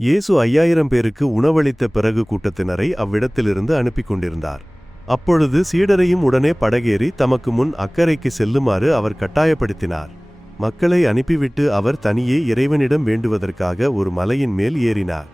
இயேசு ஐயாயிரம் பேருக்கு உணவளித்த பிறகு கூட்டத்தினரை அவ்விடத்திலிருந்து அனுப்பிக் கொண்டிருந்தார் அப்பொழுது சீடரையும் உடனே படகேறி தமக்கு முன் அக்கறைக்கு செல்லுமாறு அவர் கட்டாயப்படுத்தினார். மக்களை அனுப்பிவிட்டு அவர் தனியே இறைவனிடம் வேண்டுவதற்காக ஒரு மலையின் மேல் ஏறினார்.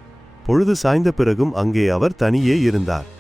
பொழுது சாய்ந்த பிறகும் அங்கே அவர் தனியே இருந்தார்.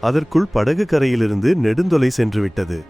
அதற்குள் படகு கரையிலிருந்து நெடுந்தொலை சென்றுவிட்டது.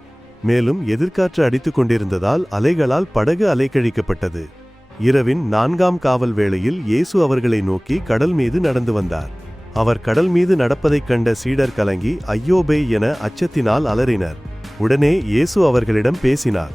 மேலும் எதிர்காற்று அடித்துக் கொண்டிருந்ததால் அலைகளால் படகு அலைக்கழிக்கப்பட்டது. இரவின் நான்காம் காவல் வேளையில் இயேசு அவர்களை நோக்கி கடல் மீது நடந்து வந்தார். அவர் கடல் மீது நடப்பதைக் கண்ட சீடர் கலங்கி ஐயோபே என அச்சத்தினால் அலறினர். உடனே இயேசு அவர்களிடம் பேசினார்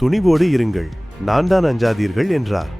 துணிவோடு இருங்கள் நான் தான் அஞ்சாதீர்கள் என்றார்.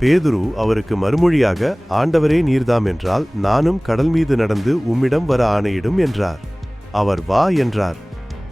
பேதுரு அவருக்கு மறுமொழியாக ஆண்டவரே நீர்தாம் என்றால் நானும் கடல் மீது நடந்து உம்மிடம் வர ஆணையிடும் என்றார். அவர் வா என்றார்.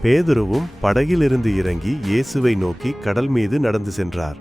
பேதுருவும் படகிலிருந்து இறங்கி இயேசுவை நோக்கி கடல் மீது நடந்து சென்றார்.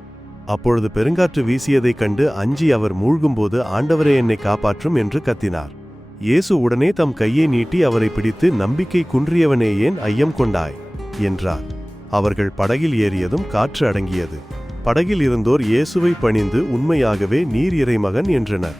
அப்பொழுது பெருங்காற்று வீசியதைக் கண்டு அஞ்சி அவர் மூழ்கும்போது ஆண்டவரே என்னை காப்பாற்றும் என்று கத்தினார். இயேசு உடனே தம் கையை நீட்டி அவரை பிடித்து நம்பிக்கை குன்றியவனே ஏன் ஐயம் கொண்டாய்? என்றார். அவர்கள் படகில் ஏறியதும் காற்று அடங்கியது. படகில் இருந்தோர் இயேசுவை பணிந்து உண்மையாகவே நீர் இறைமகன் என்றனர்.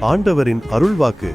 ஆண்டவரின் அருள்வாக்கு